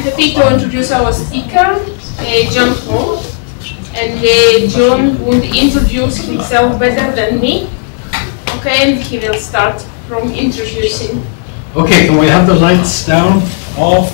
happy to introduce our speaker, uh, John Hall. And uh, John would introduce himself better than me. Okay, and he will start from introducing. Okay, can we have the lights down, all?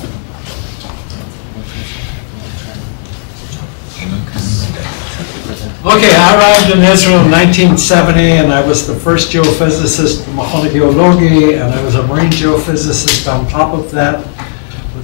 Okay, I arrived in Israel in 1970, and I was the first geophysicist from Machon Geologi, and I was a marine geophysicist on top of that,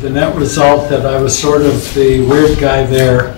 the net result that I was sort of the weird guy there.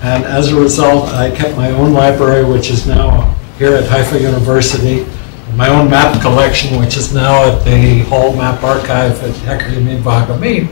And as a result, I kept my own library, which is now here at Haifa University, my own map collection, which is now at the Hall Map Archive at Heker Yamim.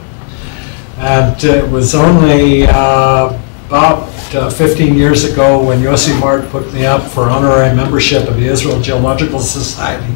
And it was only uh, about uh, 15 years ago when Yossi Mart put me up for honorary membership of the Israel Geological Society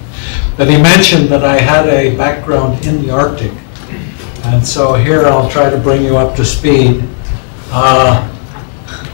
that he mentioned that I had a background in the Arctic. And so here I'll try to bring you up to speed. Uh,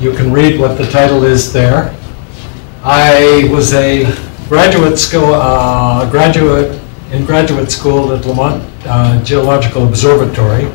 you can read what the title is there. I was a graduate school, uh, graduate in graduate school at Lamont uh, Geological Observatory.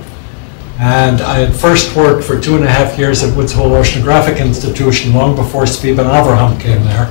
And I had first worked for two and a half years at Woods Hole Oceanographic Institution long before Zvi Ben Avraham came there.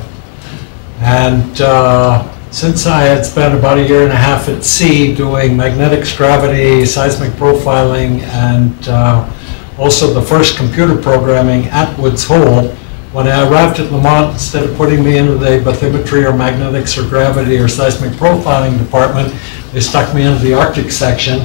And uh, since I had spent about a year and a half at sea doing magnetics, gravity, seismic profiling, and uh, also the first computer programming at Woods Hole, when I arrived at Lamont, instead of putting me into the bathymetry or magnetics or gravity or seismic profiling department, they stuck me into the Arctic section.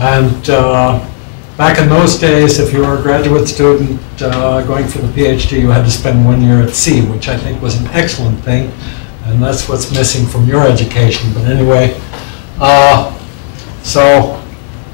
And uh, Back in those days, if you were a graduate student uh, going for the PhD, you had to spend one year at sea, which I think was an excellent thing, and that's what's missing from your education. But anyway, uh, so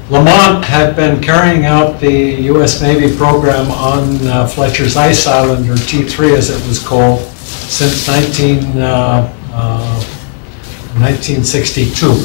Lamont had been carrying out the U.S. Navy program on uh, Fletcher's Ice Island, or T3 as it was called, since 19, 1962. Uh, uh,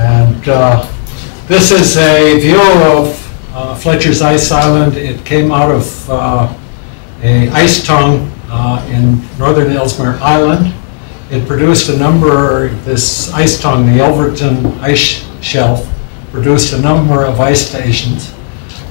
and uh, this is a view of uh, Fletcher's Ice Island. It came out of uh, a ice tongue uh, in northern Ellesmere Island. It produced a number, this ice tongue, the Elverton Ice Shelf, produced a number of ice stations.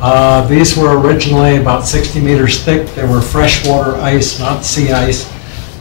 Uh, these were originally about 60 meters thick. They were freshwater ice, not sea ice.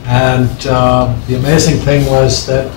And uh, the amazing thing was that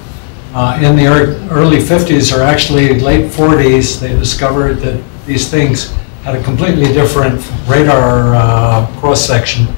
uh, in the early 50s or actually late 40s, they discovered that these things had a completely different radar uh, cross-section,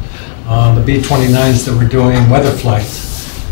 uh, the B-29s that were doing weather flights.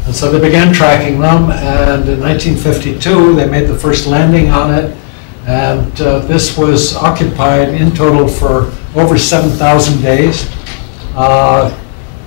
And so they began tracking them, and in 1952 they made the first landing on it, and uh, this was occupied in total for over 7,000 days. Uh,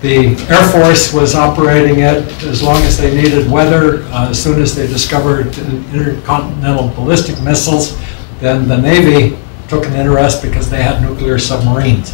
the Air Force was operating it as long as they needed weather. Uh, as soon as they discovered intercontinental ballistic missiles, then the Navy took an interest because they had nuclear submarines.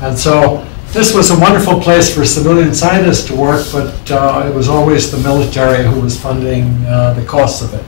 And so this was a wonderful place for civilian scientists to work, but uh, it was always the military who was funding uh, the costs of it.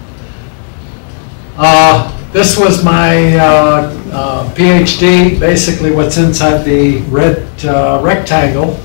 Uh, this was my uh, uh, PhD, basically what's inside the red uh, rectangle,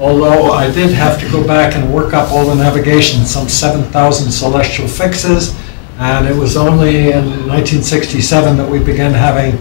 although I did have to go back and work up all the navigation, some 7,000 celestial fixes, and it was only in 1967 that we began having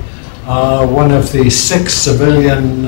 one of the six civilian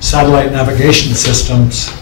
satellite navigation systems.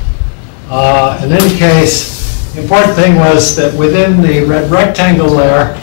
Uh, in any case, the important thing was that within the red rectangle there,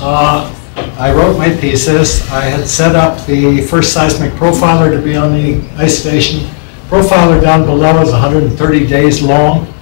uh, I wrote my thesis. I had set up the first seismic profiler to be on the ice station. Profiler down below is 130 days long.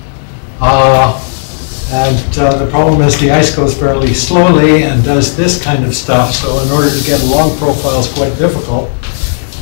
Uh, and uh, the problem is the ice goes fairly slowly and does this kind of stuff. So in order to get long profile is quite difficult.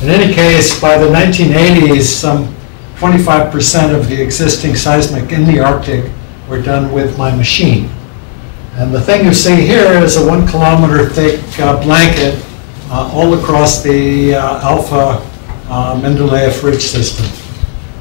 In any case, by the 1980s, some 25% of the existing seismic in the Arctic were done with my machine. And the thing you see here is a one kilometer thick uh, blanket uh, all across the uh, Alpha uh, Mendeleev ridge system.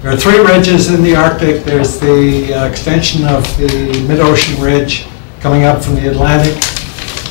There are three ridges in the Arctic. There's the uh, extension of the mid-ocean ridge coming up from the Atlantic,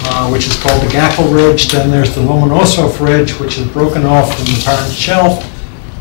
uh, which is called the Gakkel Ridge. Then there's the Lomonosov Ridge, which is broken off from the parent shelf.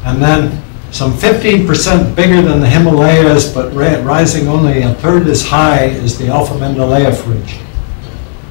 And then some 15% bigger than the Himalayas, but rising only a third as high is the Alpha Mendeleev Ridge.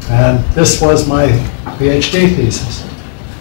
And this was my PhD thesis.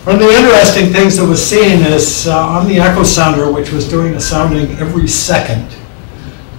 One of the interesting things that was seen is uh, on the echo sounder, which was doing a sounding every second,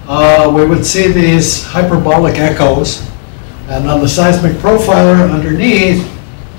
uh, we would see these hyperbolic echoes. And on the seismic profiler underneath,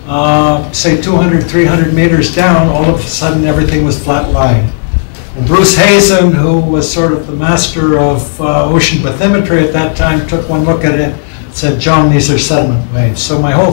uh, say 200, 300 meters down, all of a sudden everything was flat. And Bruce Heezen, who was sort of the master of uh, ocean bathymetry at that time, took one look at it, and said, John, these are sediment waves. So my whole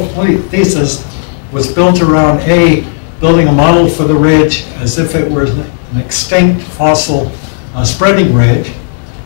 thesis was built around A, building a model for the ridge as if it were an extinct fossil uh, spreading ridge,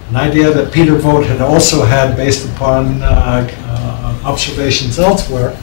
an idea that Peter Vogt had also had based upon uh, observations elsewhere.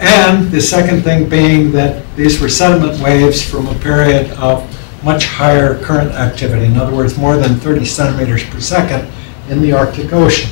And the second thing being that these were sediment waves from a period of much higher current activity, in other words, more than 30 centimeters per second in the Arctic Ocean.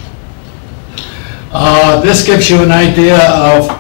Uh, this gives you an idea of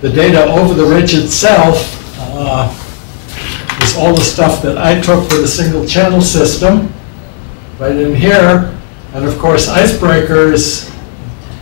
the data over the ridge itself. Uh, is all the stuff that I took for the single channel system right in here. And of course, icebreakers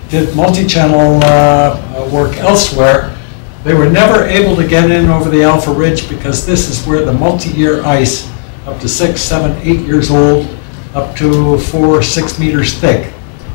did multi-channel uh, work elsewhere. They were never able to get in over the Alpha Ridge because this is where the multi-year ice, up to six, seven, eight years old, up to four, six meters thick.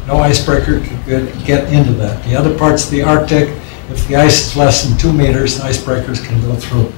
No icebreaker could get into that. The other parts of the Arctic, if the ice is less than two meters, icebreakers can go through.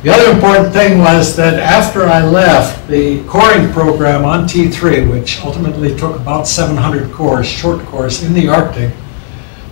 The other important thing was that after I left, the coring program on T3, which ultimately took about 700 cores, short cores in the Arctic,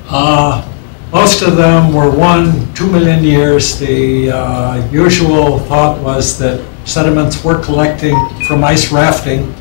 uh, most of them were one, two million years. The uh, usual thought was that sediments were collecting from ice rafting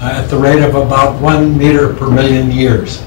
uh, at the rate of about one meter per million years.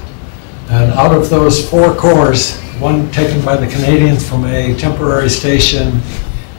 And out of those four cores, one taken by the Canadians from a temporary station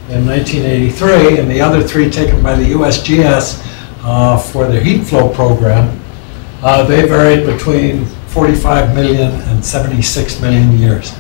in 1983, and the other three taken by the USGS uh, for their heat flow program. Uh, they varied between 45 million and 76 million years.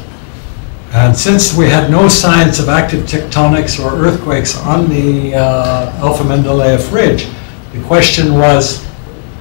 And since we had no signs of active tectonics or earthquakes on the uh, Alpha Mendeleev Ridge, the question was,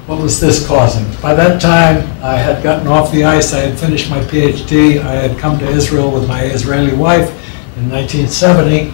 what was this causing? By that time, I had gotten off the ice, I had finished my PhD, I had come to Israel with my Israeli wife in 1970,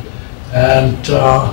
and uh,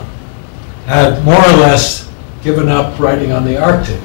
had more or less given up writing on the Arctic.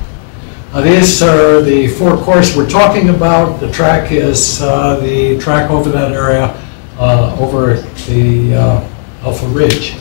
Uh, these are the four cores we're talking about. The track is uh, the track over that area, uh, over the uh, Alpha Ridge.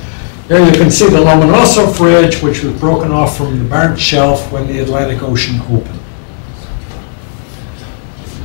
Here you can see the Lomonosov Ridge, which was broken off from the Barents Shelf when the Atlantic Ocean opened.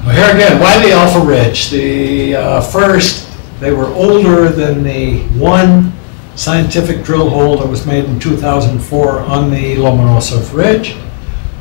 Well, here again, why the Alpha Ridge? The uh, first, they were older than the one scientific drill hole that was made in 2004 on the Lomonosov Ridge.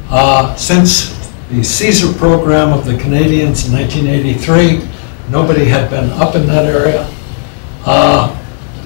Uh, since the CESAR program of the Canadians in 1983, nobody had been up in that area. Uh,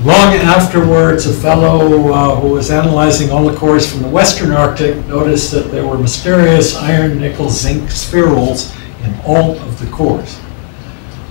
long afterwards, a fellow uh, who was analyzing all the cores from the Western Arctic noticed that there were mysterious iron, nickel, zinc spherules in all of the cores.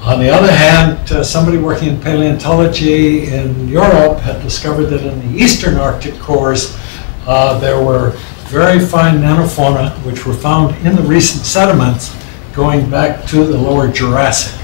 On the other hand, uh, somebody working in paleontology in Europe had discovered that in the eastern Arctic cores, uh, there were very fine nanofauna which were found in the recent sediments going back to the lower Jurassic.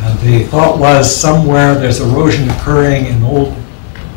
And the thought was somewhere there's erosion occurring in old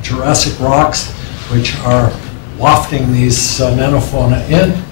Jurassic rocks which are wafting these uh, nanofauna in.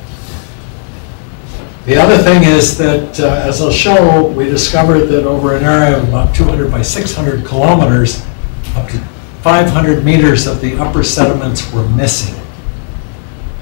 The other thing is that, uh, as I'll show, we discovered that over an area of about 200 by 600 kilometers, up to 500 meters of the upper sediments were missing.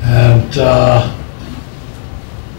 And uh,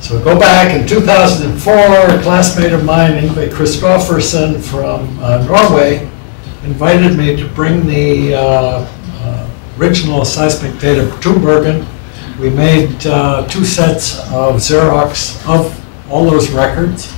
so go back in 2004, a classmate of mine, Yngve Kristoffersen from uh, Norway, invited me to bring the uh, uh, original seismic data to Bergen we made uh, two sets of Xerox of all those records,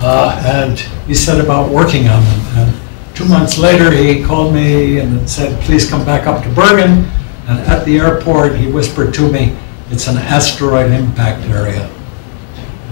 uh, and he set about working on them. And two months later, he called me and said, please come back up to Bergen. And at the airport, he whispered to me, it's an asteroid impact area.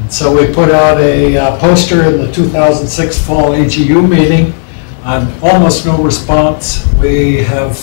And so we put out a uh, poster in the 2006 fall AGU meeting, and almost no response. We have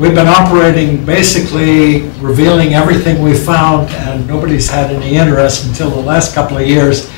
we've been operating basically revealing everything we found and nobody's had any interest until the last couple of years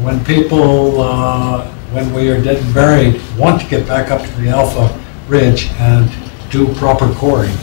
when people uh, when we are dead and buried, want to get back up to the Alpha Ridge and do proper coring.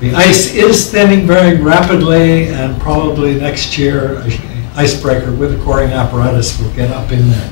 The ice is thinning very rapidly, and probably next year, a icebreaker with a coring apparatus will get up in there.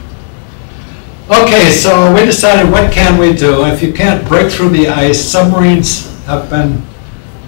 Okay, so we decided what can we do? If you can't break through the ice, submarines have been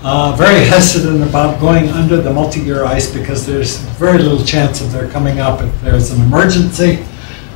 uh, very hesitant about going under the multi-year ice because there's very little chance of their coming up if there's an emergency.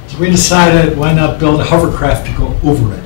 So we decided why not build a hovercraft to go over it.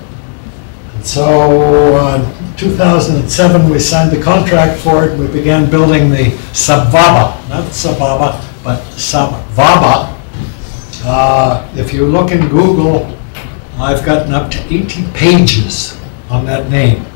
And so uh, 2007 we signed the contract for it. We began building the Sabvabaa, not Sababa, but Sabvabaa. Uh, if you look in Google, I've gotten up to 80 pages on that name.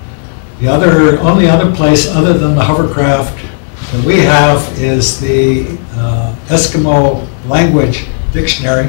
The other, only other place other than the hovercraft that we have is the uh, Eskimo language dictionary,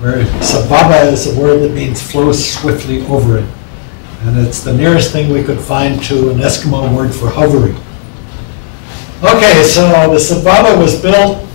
where Sabvabaa is a word that means flow swiftly over it. And it's the nearest thing we could find to an Eskimo word for hovering. Okay, so the Sabvabaa was built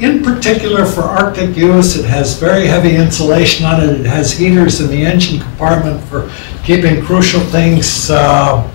in particular for Arctic use. It has very heavy insulation on it. It has heaters in the engine compartment for keeping crucial things uh,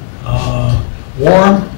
warm.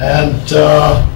And uh,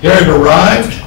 here it arrived.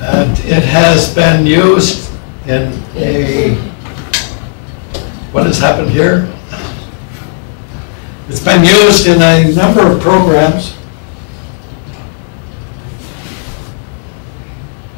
And it has been used in a, what has happened here? It's been used in a number of programs.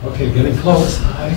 Okay, getting close. Hi.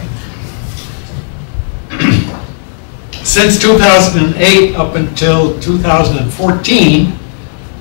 Since 2008 up until 2014,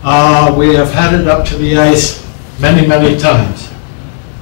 uh, we have had it up to the ice many, many times.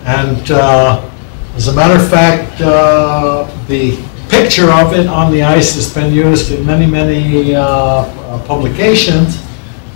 And uh, as a matter of fact, uh, the picture of it on the ice has been used in many, many uh, uh, publications,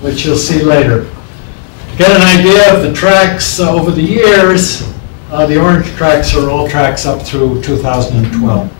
which you'll see later. To get an idea of the tracks uh, over the years, the orange tracks are all tracks up through 2012.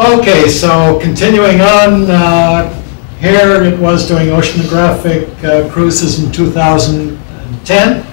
Okay, so continuing on, uh, here it was doing oceanographic uh, cruises in 2010.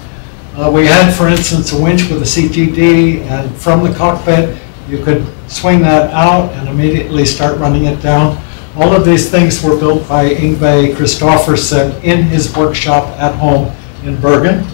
Uh, we had, for instance, a winch with a CTD, and from the cockpit, you could swing that out and immediately start running it down. All of these things were built by Yngve Kristoffersen in his workshop at home in Bergen.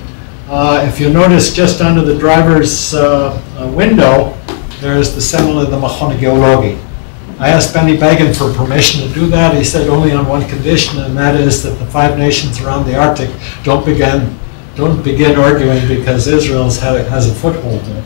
Uh, if you notice just under the driver's uh, uh window, there's the symbol of the Machon Geologi. I asked Benny Begin for permission to do that. He said only on one condition, and that is that the five nations around the Arctic don't begin don't begin arguing because Israel has a foothold there.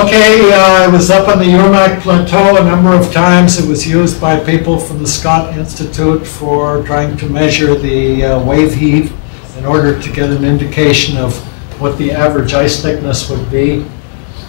Okay, uh, I was up on the Yermak Plateau a number of times. It was used by people from the Scott Institute for trying to measure the uh, wave heave in order to get an indication of what the average ice thickness would be.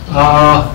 Uh,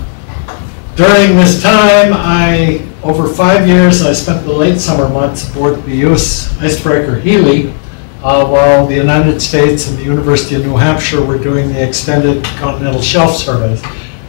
during this time, I, over five years, I spent the late summer months aboard the U.S. icebreaker Healy, uh, while the United States and the University of New Hampshire were doing the extended continental shelf surveys.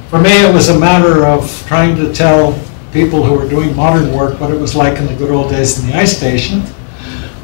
For me, it was a matter of trying to tell people who were doing modern work what it was like in the good old days in the ice station.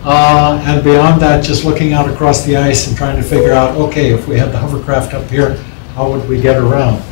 Uh, and beyond that, just looking out across the ice and trying to figure out, okay, if we had the hovercraft up here, how would we get around?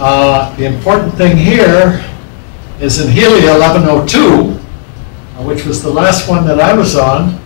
Uh, the important thing here is in Healy 1102, uh, which was the last one that I was on,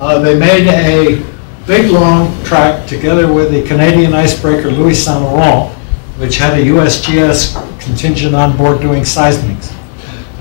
uh, they made a big long track together with the Canadian icebreaker Louis Saint Laurent, which had a USGS contingent on board doing seismics.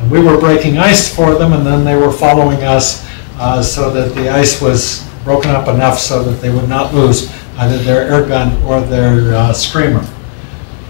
And we were breaking ice for them, and then they were following us uh, so that the ice was broken up enough so that they would not lose either their air gun or their uh, screamer.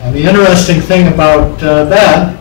And the interesting thing about uh, that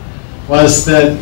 was that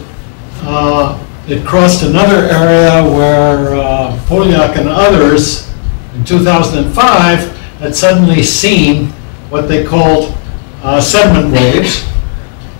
uh, it crossed another area where uh, Polyak and others in 2005 had suddenly seen what they called uh, sediment waves.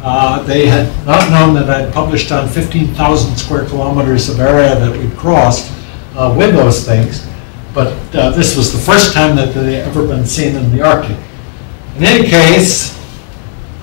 Uh, they had not known that I'd published on 15,000 square kilometers of area that we'd crossed uh, with those things, but uh, this was the first time that they had ever been seen in the Arctic. In any case,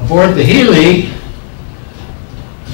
aboard the Healy,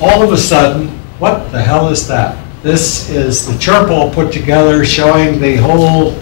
all of a sudden, what the hell is that? This is the Chirpal put together showing the whole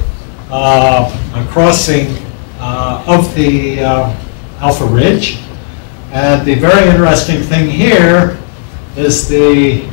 uh, crossing uh, of the uh, Alpha Ridge. And the very interesting thing here is the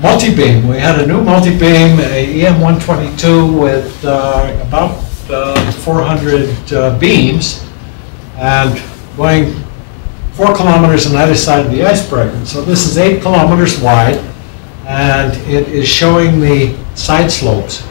multi-beam. We had a new multi-beam, a EM122 with uh, about uh, 400 uh, beams and going four kilometers on either side of the icebreaker. So this is eight kilometers wide and it is showing the side slopes.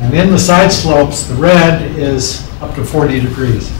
And in the side slopes, the red is up to 40 degrees.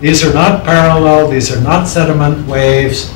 These are not parallel, these are not sediment waves.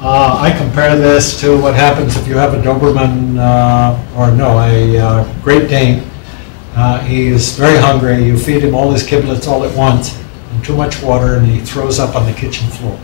Uh, I compare this to what happens if you have a Doberman, uh, or no, a uh, Great Dane. Uh, he is very hungry, you feed him all his giblets all at once, and too much water, and he throws up on the kitchen floor.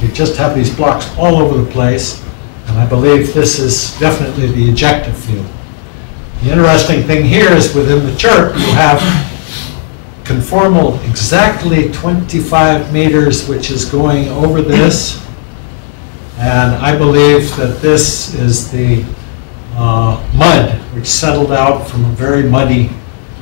You just have these blocks all over the place, and I believe this is definitely the ejecta field. The interesting thing here is within the chirp, you have conformal exactly 25 meters, which is going over this. And I believe that this is the uh, mud which settled out from a very muddy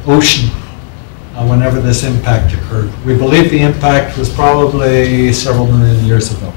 ocean uh, whenever this impact occurred. We believe the impact was probably several million years ago.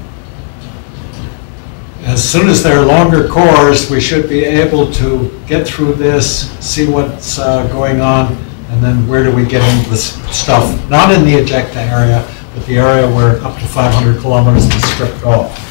As soon as there are longer cores, we should be able to get through this, see what's uh, going on, and then where do we get into this stuff? Not in the ejecta area, but the area where up to 500 kilometers is stripped off.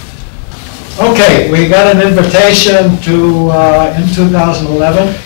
Okay, we got an invitation to, uh, in 2011,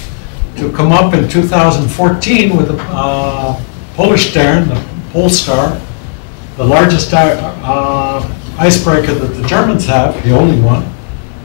to come up in 2014 with a uh, Polarstern, the Pole Star, the largest uh, uh, icebreaker that the Germans have, the only one,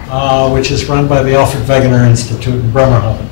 uh, which is run by the Alfred Wegener Institute in Bremerhaven.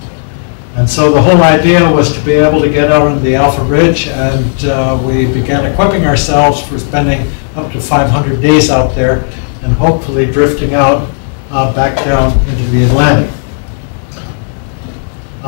And so the whole idea was to be able to get out on the Alpha Ridge, and uh, we began equipping ourselves for spending up to 500 days out there and hopefully drifting out uh, back down into the Atlantic.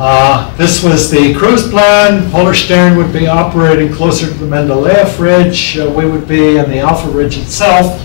Uh, this was the cruise plan. Polarstern would be operating closer to the Mendeleev Ridge. Uh, we would be in the Alpha Ridge itself.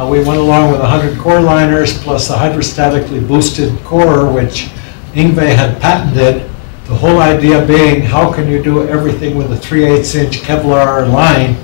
Uh, we went along with 100 core liners plus a hydrostatically boosted core, which Yngve had patented the whole idea being, how can you do everything with a 3 8 inch Kevlar line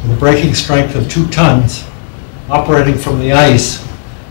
with a braking strength of two tons operating from the ice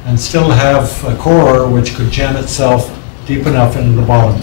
and still have a core which could jam itself deep enough into the bottom.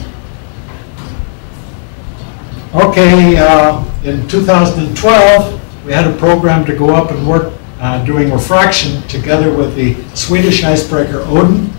Okay, uh, in 2012, we had a program to go up and work uh, doing refraction together with the Swedish icebreaker Odin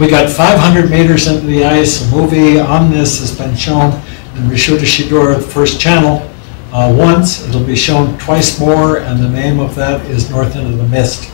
we got 500 meters into the ice. A movie on this has been shown in Rishuda Shidor, the first channel, uh, once. It'll be shown twice more, and the name of that is North Into the Mist.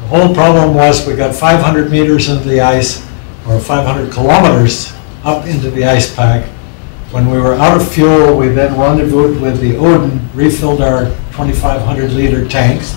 The whole problem was we got 500 meters into the ice, or 500 kilometers up into the ice pack. When we were out of fuel, we then rendezvoused with the Odin, refilled our 2,500 liter tanks,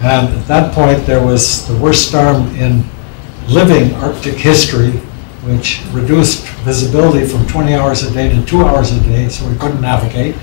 and at that point there was the worst storm in living Arctic history, which reduced visibility from 20 hours a day to two hours a day, so we couldn't navigate.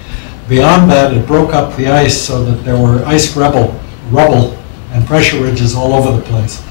Beyond that, it broke up the ice so that there were ice rebel, rubble and pressure ridges all over the place.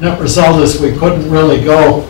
Net result is we couldn't really go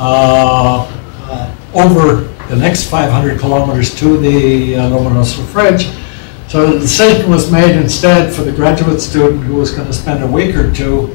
uh, uh, over the next 500 kilometers to the uh, Lomonosov Ridge. So the decision was made instead for the graduate student who was going to spend a week or two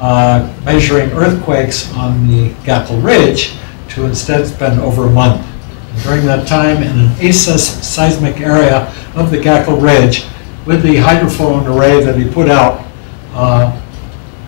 uh, measuring earthquakes on the Gakkel Ridge to instead spend over a month. And during that time, in an aseismic area of the Gakkel Ridge, with the hydrophone array that he put out, uh,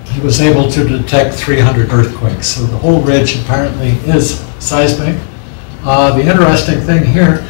he was able to detect 300 earthquakes. So the whole ridge apparently is seismic. Uh, the interesting thing here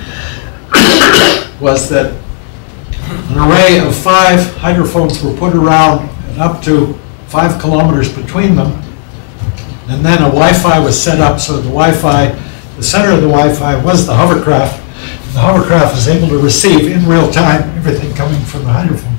was that an array of five hydrophones were put around and up to five kilometers between them. And then a Wi-Fi was set up so the Wi-Fi, the center of the Wi-Fi was the hovercraft. And the hovercraft was able to receive in real time everything coming from the hydrophone.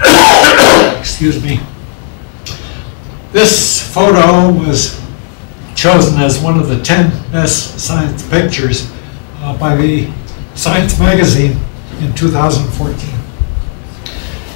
Excuse me. This photo was chosen as one of the 10 best science pictures uh, by the Science magazine in 2014.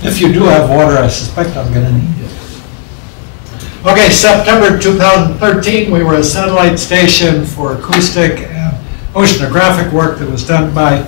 If you do have water, I suspect I'm going to need it. Okay, September 2013, we were a satellite station for acoustic and oceanographic work that was done by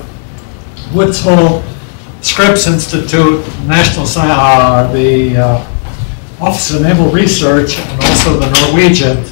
Woods Hole Scripps Institute, National, Sci- uh, the uh, Office of Naval Research, and also the Norwegian,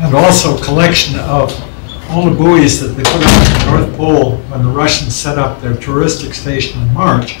and also a collection of all the buoys that they put on the North Pole when the Russians set up their touristic station in March.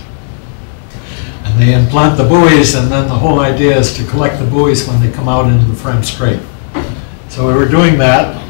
And they implant the buoys, and then the whole idea is to collect the buoys when they come out into the Fram Strait. So we were doing that.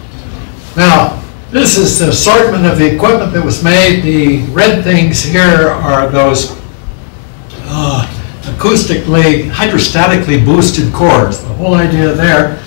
Now, this is the assortment of the equipment that was made. The red things here are those uh, acoustically, hydrostatically boosted cores. The whole idea there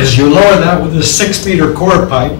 is you lower that with a six meter core pipe.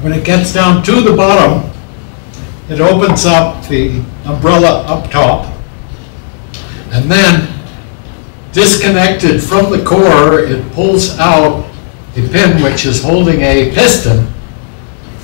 When it gets down to the bottom, it opens up the umbrella up top. And then disconnected from the core, it pulls out a pin which is holding a piston.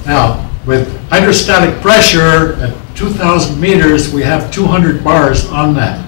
Now, with hydrostatic pressure at 2,000 meters, we have 200 bars on that.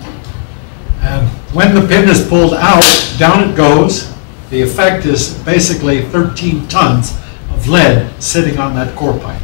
And when the pin is pulled out, down it goes. The effect is basically 13 tons of lead sitting on that core pipe.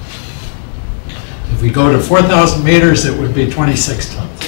If we go to 4,000 meters, it would be 26 tons.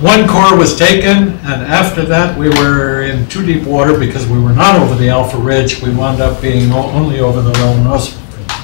One core was taken, and after that, we were in too deep water because we were not over the Alpha Ridge. We wound up being only over the Lomonosov Ridge.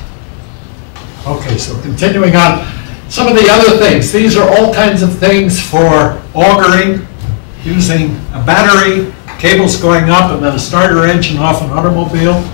Okay, so continuing on, some of the other things. These are all kinds of things for augering, using a battery, cables going up, and then a starter engine off an automobile,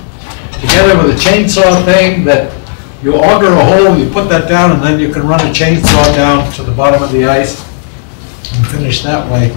together with a chainsaw thing that you auger a hole, you put that down, and then you can run a chainsaw down to the bottom of the ice and finish that way.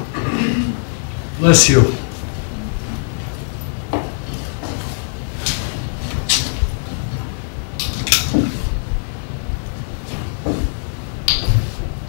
Bless you.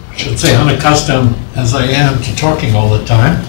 I should say unaccustomed as I am to talking all the time.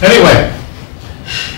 Anyway,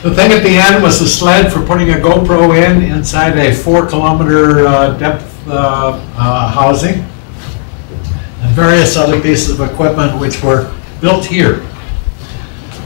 the thing at the end was the sled for putting a GoPro in inside a four kilometer uh, depth uh, uh, housing and various other pieces of equipment which were built here.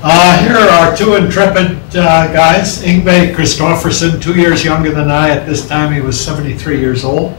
Uh, here are two intrepid uh, guys, Yngve Kristoffersen, two years younger than I. At this time, he was 73 years old.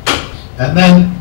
And then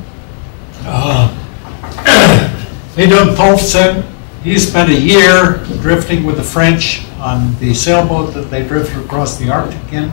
uh, Audun Tholfsen, he spent a year drifting with the French on the sailboat that they drifted across the Arctic in.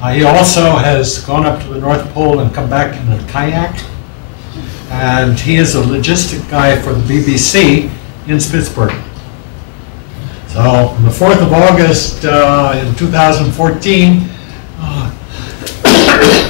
Uh, he also has gone up to the North Pole and come back in a kayak and he is a logistic guy for the BBC in Spitsbergen. So on the 4th of August uh, in 2014, uh,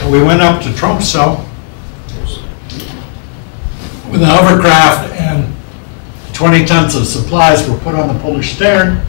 we went up to Tromsø with a hovercraft 20 tons of supplies were put on the Polarstern.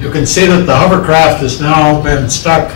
You can see that the hovercraft has now been stuck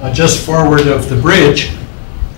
uh, just forward of the bridge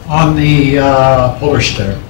on the uh, Polarstern.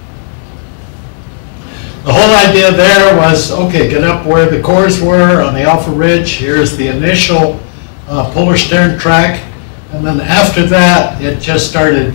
The whole idea there was, okay, get up where the cores were on the Alpha Ridge. Here's the initial uh, Polarstern track. And then after that, it just started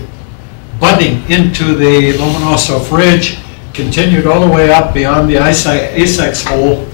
butting into the Lomonosov Ridge, continued all the way up beyond the ACEX hole,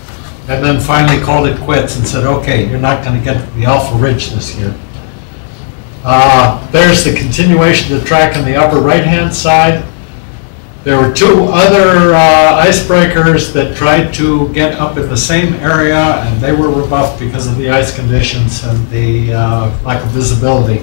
and then finally called it quits and said, okay, you're not going to get the Alpha Ridge this year. Uh, there's the continuation of the track on the upper right-hand side. There were two other uh, icebreakers that tried to get up in the same area, and they were rebuffed because of the ice conditions and the uh, lack of visibility.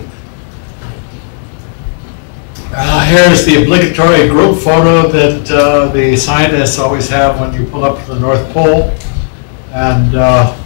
Uh, here's the obligatory group photo that uh, the scientists always have when you pull up to the North Pole. And uh,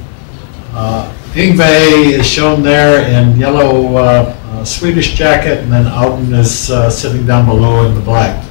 uh, Yngve is shown there in yellow uh, uh, Swedish jacket, and then Audun is sitting down below in the black.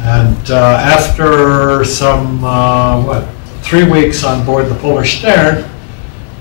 And after some, what, three weeks on board the Polarstern,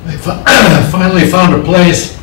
they fi- finally found a place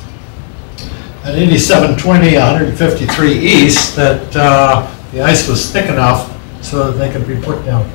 at 8720, 153 east, that uh, the ice was thick enough so that they could be put down.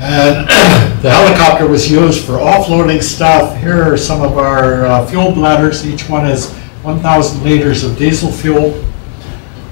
And the helicopter was used for offloading stuff. Here are some of our uh, fuel bladders. Each one is 1,000 liters of diesel fuel.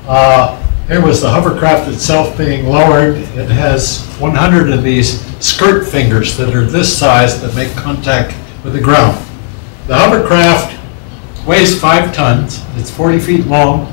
Uh, Here was the hovercraft itself being lowered. It has 100 of these skirt fingers that are this size that make contact with the ground. The hovercraft weighs five tons, it's 40 feet long,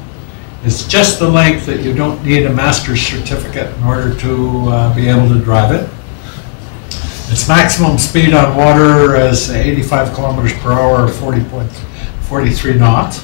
it's just the length that you don't need a master's certificate in order to uh, be able to drive it. Its maximum speed on water is 85 kilometers per hour, or 40.43 knots.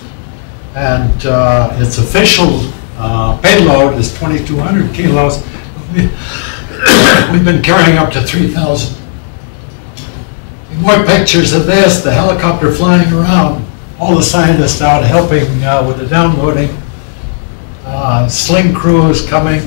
And uh, its official uh, payload is 2,200 kilos. We've been carrying up to 3,000. More pictures of this, the helicopter flying around, all the scientists out helping uh, with the downloading, uh, sling crews coming.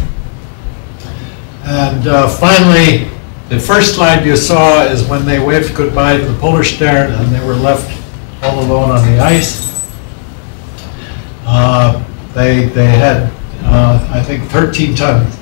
And uh, finally, the first slide you saw is when they waved goodbye to the Polarstern and they were left all alone on the ice. Uh, they, they had, uh, I think, 13 tons,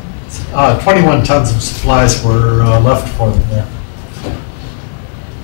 uh, 21 tons of supplies were uh, left for them there.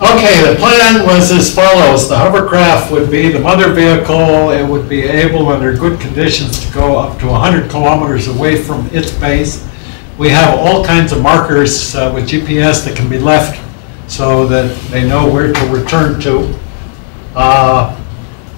Okay, the plan was as follows. The hovercraft would be the mother vehicle. It would be able, under good conditions, to go up to 100 kilometers away from its base. We have all kinds of markers uh, with GPS that can be left so that they know where to return to. Uh,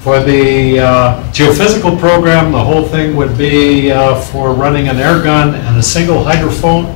for the uh, geophysical program, the whole thing would be uh, for running an air gun and a single hydrophone.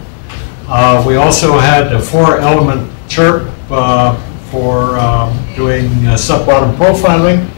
Uh, we also had a four-element chirp uh, for um, doing uh, sub-bottom profiling.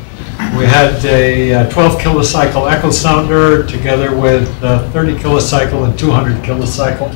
We had a uh, 12 kilocycle echo sounder together with uh, 30 kilocycle and 200 kilocycle.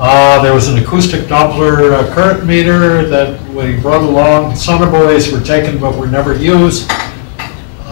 Uh, there was an acoustic Doppler uh, current meter that we brought along. Sonobuoys were taken but were never used.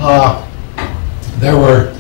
Uh, there were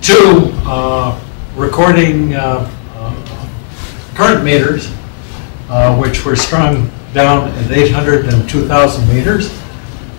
two uh, recording uh, uh, current meters, uh, which were strung down at 800 and 2,000 meters,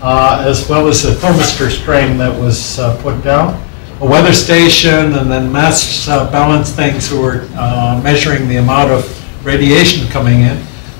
as well as a thermistor string that was put down, a weather station, and then mass uh, balance things who were uh, measuring the amount of radiation coming in.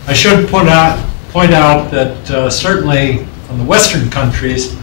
I should point out, point out that uh, certainly from the Western countries,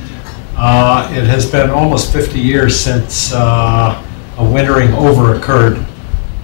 uh, it has been almost 50 years since uh, a wintering over occurred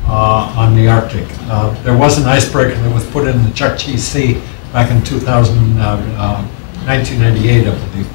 uh, on the Arctic. Uh, there was an icebreaker that was put in the Chukchi Sea back in 2000, uh, uh, 1998, I believe.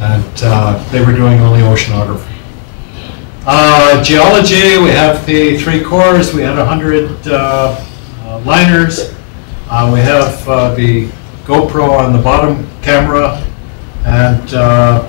And they were doing only oceanography. Uh, geology, we have the three cores. We had 100 uh, uh, liners. We have the GoPro on the bottom camera. And uh,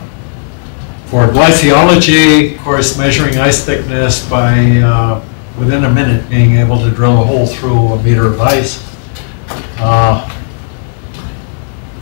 for glaciology, of course, measuring ice thickness by uh, within a minute being able to drill a hole through a meter of ice. Uh,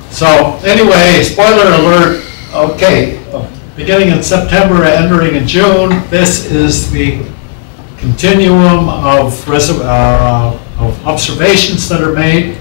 so anyway, spoiler alert, okay, uh, beginning in September, entering in June, this is the continuum of, uh, of observations that are made.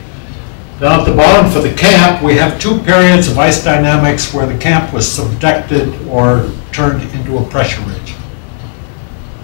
Down at the bottom for the camp, we have two periods of ice dynamics where the camp was subducted or turned into a pressure ridge.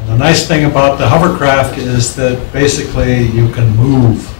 And the nice thing about the hovercraft is that basically you can move.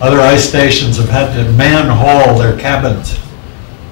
Other ice stations have had to man haul their cabins.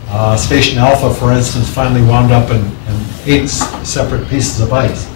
Uh, Station Alpha, for instance, finally wound up in, in eight separate pieces of ice.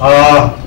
Uh,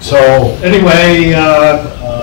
so anyway, uh, uh,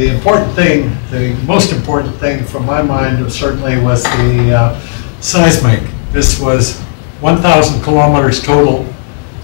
the important thing, the most important thing from my mind certainly was the uh, seismic. This was 1,000 kilometers total.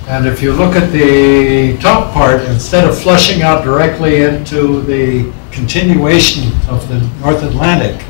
And if you look at the top part, instead of flushing out directly into the continuation of the North Atlantic,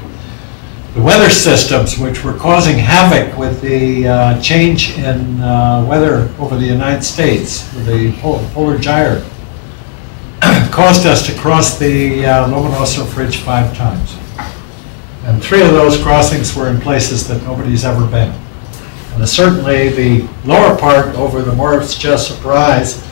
the weather systems, which were causing havoc with the uh, change in uh, weather over the United States, the polar gyre, caused us to cross the uh, Lomonosov Ridge five times. And three of those crossings were in places that nobody's ever been. And certainly the lower part over the Morris Jesup Rise,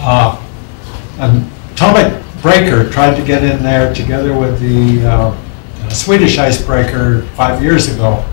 uh, an atomic breaker tried to get in there together with the uh, Swedish icebreaker five years ago,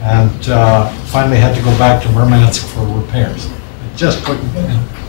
and uh, finally had to go back to Murmansk for repairs. It just couldn't get in.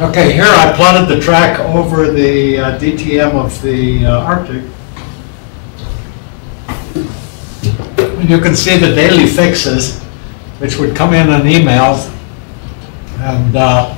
Okay, here I plotted the track over the uh, DTM of the uh, Arctic. And You can see the daily fixes, which would come in on emails, and uh,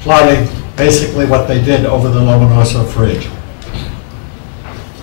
plotting basically what they did over the Lomonosov Ridge.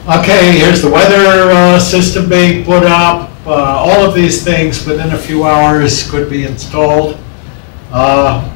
Okay, here's the weather uh, system being put up. Uh, All of these things within a few hours could be installed. Uh,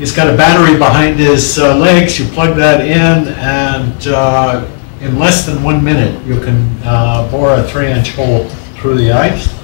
He's got a battery behind his uh, legs, you plug that in, and uh, in less than one minute, you can uh, bore a three-inch hole through the ice.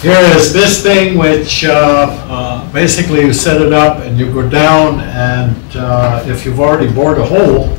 Here is this thing which uh, uh, basically you set it up and you go down and if you've already bored a hole,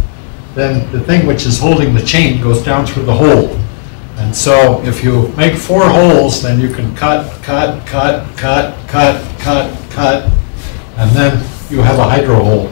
then the thing which is holding the chain goes down through the hole. And so if you make four holes, then you can cut, cut, cut, cut, cut, cut, cut, and then you have a hydro hole.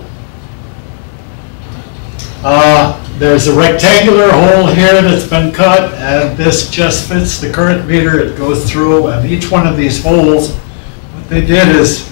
Uh, There's a rectangular hole here that's been cut, and this just fits the current meter. It goes through, and each one of these holes, what they did is,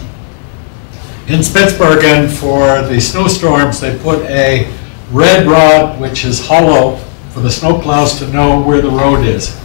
in Spitsbergen for the snowstorms, they put a red rod, which is hollow, for the snowplows to know where the road is.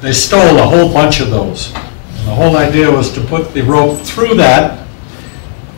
They stole a whole bunch of those. And the whole idea was to put the rope through that,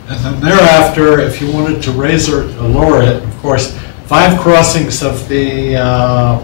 and then thereafter, if you wanted to raise or lower it, of course, five crossings of the, uh,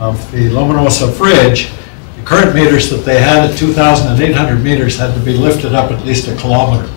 of the Lomonosov Ridge, the current meters that they had at 2,800 meters had to be lifted up at least a kilometer.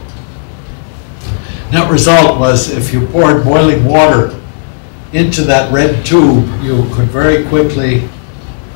Net result was if you poured boiling water into that red tube, you could very quickly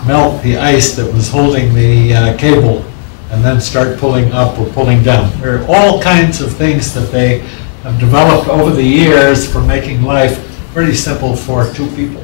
melt the ice that was holding the uh, cable and then start pulling up or pulling down. There are all kinds of things that they have developed over the years for making life pretty simple for two people.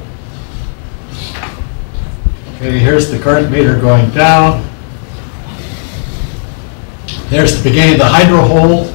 Okay, here's the current meter going down. There's the beginning of the hydro hole.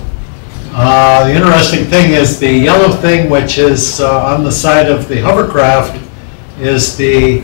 Uh, the interesting thing is the yellow thing which is uh, on the side of the hovercraft is the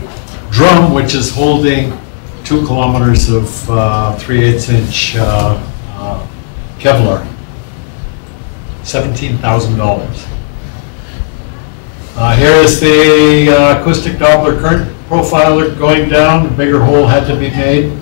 drum which is holding two kilometers of uh, 3 8 inch uh, uh, Kevlar. $17,000. Uh, here is the uh, acoustic Doppler current profiler going down. A bigger hole had to be made.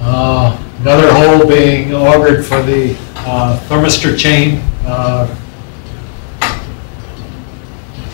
Uh, another hole being augured for the uh, thermistor chain.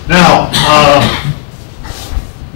Now,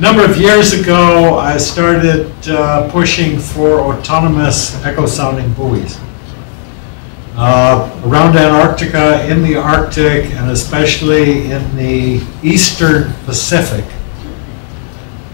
number of years ago, I started uh, pushing for autonomous echo sounding buoys. Uh, around Antarctica, in the Arctic, and especially in the eastern Pacific,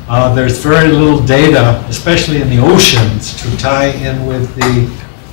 uh, there's very little data, especially in the oceans, to tie in with the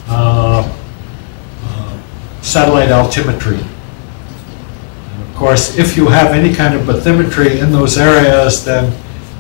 uh, uh, satellite altimetry. And of course, if you have any kind of bathymetry in those areas, then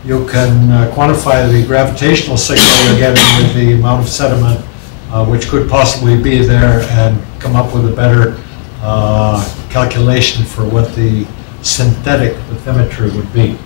you can uh, quantify the gravitational signal you're getting with the amount of sediment uh, which could possibly be there and come up with a better uh, calculation for what the synthetic bathymetry would be.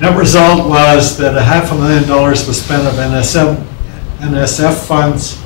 Net result was that a half a million dollars was spent of NSM, NSF funds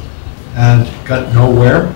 and got nowhere.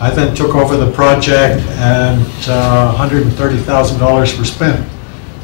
I then took over the project and uh, $130,000 were spent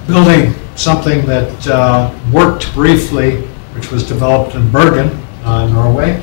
building something that uh, worked briefly, which was developed in Bergen, uh, Norway.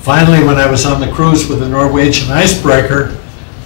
Finally, when I was on the cruise with the Norwegian icebreaker,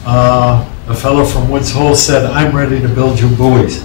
uh, a fellow from Woods Hole said, I'm ready to build you buoys.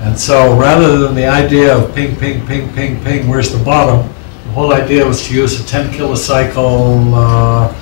And so rather than the idea of ping, ping, ping, ping, ping, where's the bottom, the whole idea was to use a 10 kilocycle uh,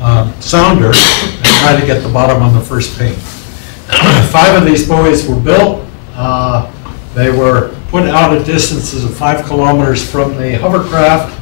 uh, sounder and try to get the bottom on the first ping. Five of these buoys were built. Uh, they were put out at distances of five kilometers from the hovercraft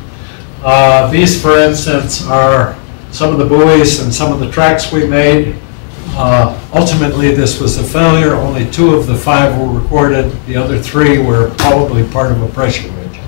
uh, these, for instance, are some of the buoys and some of the tracks we made. Uh, ultimately, this was a failure. Only two of the five were recorded. The other three were probably part of a pressure ridge.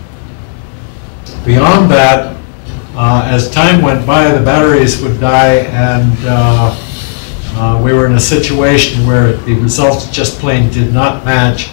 Beyond that, uh, as time went by, the batteries would die, and uh, we were in a situation where the results just plain did not match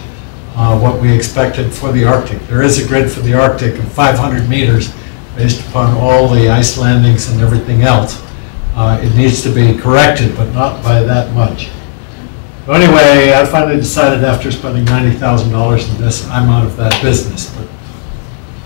uh, what we expected for the Arctic. There is a grid for the Arctic of 500 meters, based upon all the ice landings and everything else. Uh, it needs to be corrected, but not by that much. Anyway, I finally decided after spending $90,000 in this, I'm out of that business. But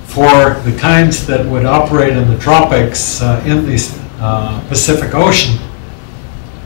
for the kinds that would operate in the tropics uh, in the uh, Pacific Ocean,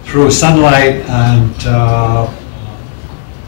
through sunlight and uh,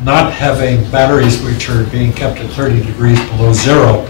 not having batteries which are being kept at 30 degrees below zero,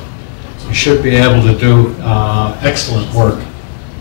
you should be able to do uh, excellent work,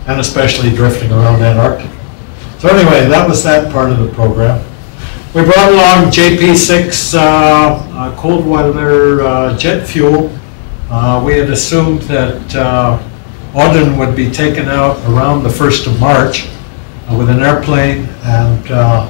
and especially drifting around Antarctica. So anyway, that was that part of the program. We brought along JP6 uh, uh, cold weather uh, jet fuel. Uh, we had assumed that Audun would be taken out around the 1st of March with an airplane, and uh,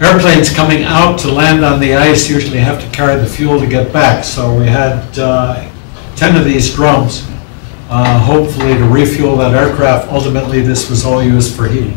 airplanes coming out to land on the ice usually have to carry the fuel to get back. So we had uh, 10 of these drums, uh, hopefully to refuel that aircraft. Ultimately, this was all used for heating.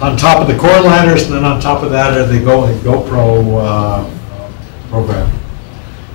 On top of the core ladders, and then on top of that are the Go- GoPro uh, program.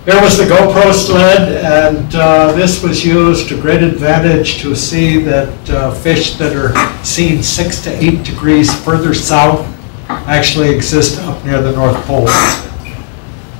Here was the GoPro sled, and uh, this was used to great advantage to see that uh, fish that are seen six to eight degrees further south actually exist up near the North Pole.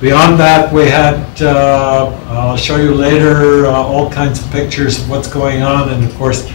Beyond that, we had, uh, I'll show you later, uh, all kinds of pictures of what's going on, and of course,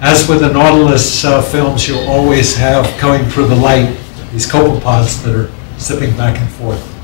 as with the Nautilus uh, films, you'll always have coming through the light these copepods that are zipping back and forth.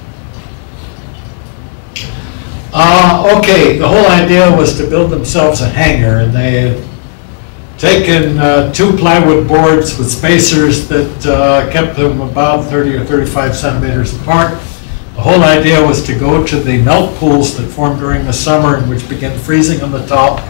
Uh, okay, the whole idea was to build themselves a hangar, and they had taken uh, two plywood boards with spacers that uh, kept them about 30 or 35 centimeters apart. The whole idea was to go to the melt pools that form during the summer and which begin freezing on the top,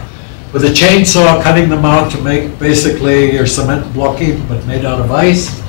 with a chainsaw cutting them out to make basically your cement blocking, but made out of ice.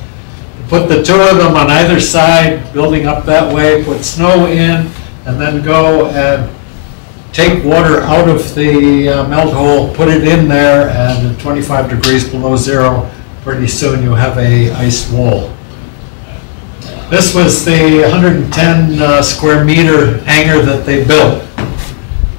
Put the two of them on either side, building up that way, put snow in, and then go and take water out of the uh, melt hole, put it in there, and at 25 degrees below zero, pretty soon you have a ice wall. This was the 110 uh, square meter hangar that they built.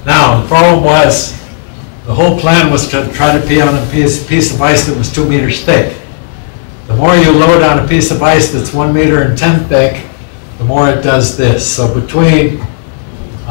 Now, the problem was, the whole plan was to try to be on a piece, piece of ice that was two meters thick. The more you load on a piece of ice that's one meter and 10 thick, the more it does this. So between,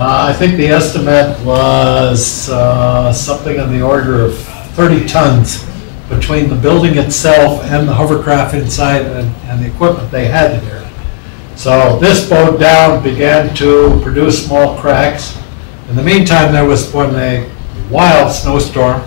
I think the estimate was uh, something on the order of 30 tons between the building itself and the hovercraft inside and, and the equipment they had here. So this boat down, began to produce small cracks. In the meantime, there was one a wild snowstorm,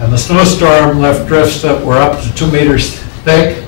and the snowstorm left drifts that were up to two meters thick.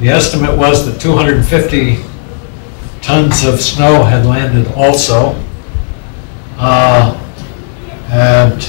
The estimate was that 250 tons of snow had landed also. Uh, and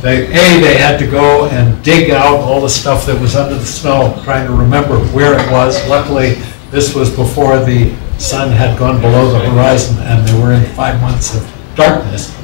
they, A, they had to go and dig out all the stuff that was under the snow, trying to remember where it was. Luckily, this was before the sun had gone below the horizon and they were in five months of darkness.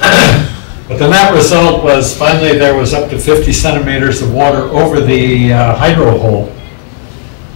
But the net result was finally there was up to 50 centimeters of water over the uh, hydro hole.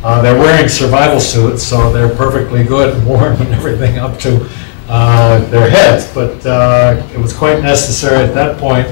Uh, they're wearing survival suits, so they're perfectly good and warm and everything up to uh, their heads. But uh, it was quite necessary at that point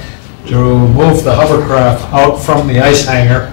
to move the hovercraft out from the ice hangar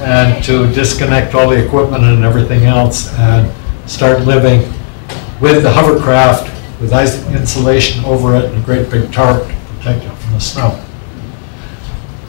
and to disconnect all the equipment and everything else and start living with the hovercraft with ice insulation over it and a great big tarp to protect it from the snow.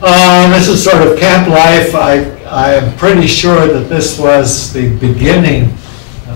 Uh, this is sort of camp life. I, I am pretty sure that this was the beginning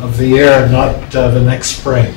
of the year, not uh, the next spring.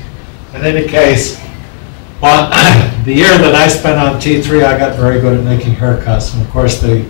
In any case, the year that I spent on T3, I got very good at making haircuts. And of course, the,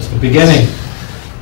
at the beginning,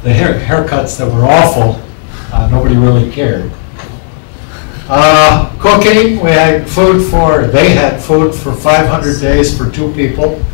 the hair, haircuts that were awful, uh, nobody really cared. Uh, cooking, we had food for, they had food for 500 days for two people.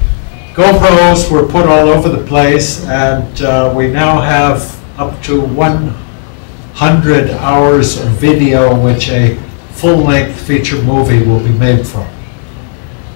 GoPros were put all over the place, and uh, we now have up to 100 hours of video, which a full-length feature movie will be made from.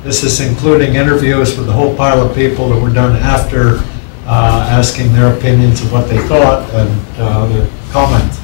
This is including interviews with a whole pile of people that were done after uh, asking their opinions of what they thought and uh, their comments.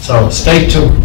So stay tuned.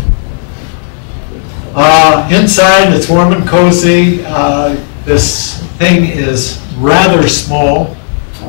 Uh, inside, it's warm and cozy. Uh, this thing is rather small.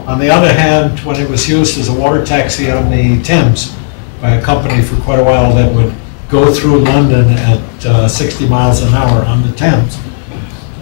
On the other hand, when it was used as a water taxi on the Thames by a company for quite a while that would go through London at uh, 60 miles an hour on the Thames,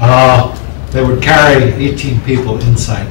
uh, they would carry 18 people inside.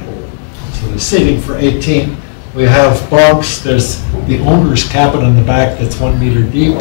So the seating for 18. We have bunks, there's the owner's cabin in the back that's one meter deep,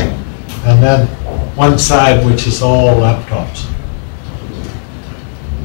and then one side which is all laptops.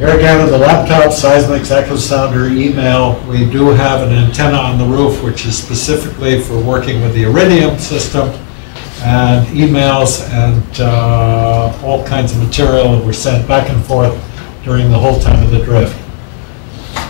Here again, the laptop, seismic echo sounder, email, we do have an antenna on the roof which is specifically for working with the Iridium system, and emails and uh, all kinds of material that were sent back and forth during the whole time of the drift.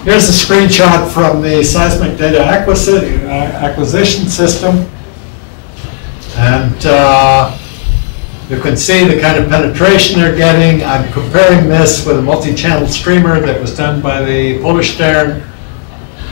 Here's a screenshot from the seismic data acquisition, acquisition system. And uh, you can see the kind of penetration they're getting. I'm comparing this with a multi-channel streamer that was done by the Polarstern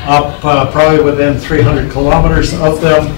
up uh, probably within 300 kilometers of them.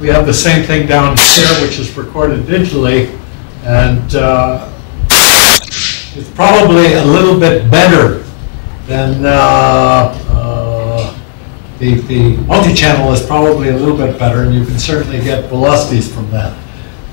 We have the same thing down here, which is recorded digitally. And uh, it's probably a little bit better than uh, uh, the, the multi-channel is probably a little bit better, and you can certainly get velocities from that.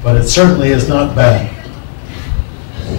But it certainly is not bad.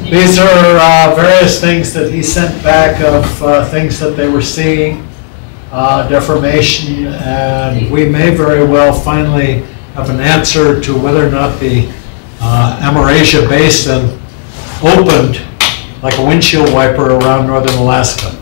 These are uh, various things that he sent back of uh, things that they were seeing, uh, deformation, and we may very well finally have an answer to whether or not the uh, Amerasia Basin opened like a windshield wiper around northern Alaska.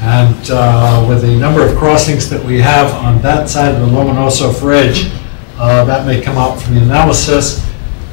And uh, with the number of crossings that we have on that side of the Lomonosov Ridge, uh, that may come out from the analysis.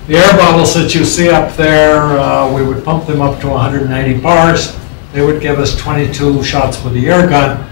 The air bottles that you see up there, uh, we would pump them up to 190 bars. They would give us 22 shots with the air gun.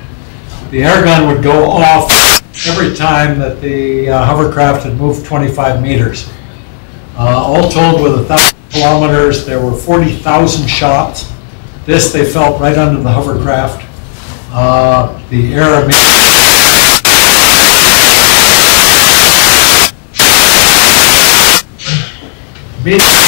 The air gun would go off every time that the uh, hovercraft had moved 25 meters. Uh, all told, with a thousand kilometers, there were 40,000 shots. This they felt right under the hovercraft. Uh, the air immediately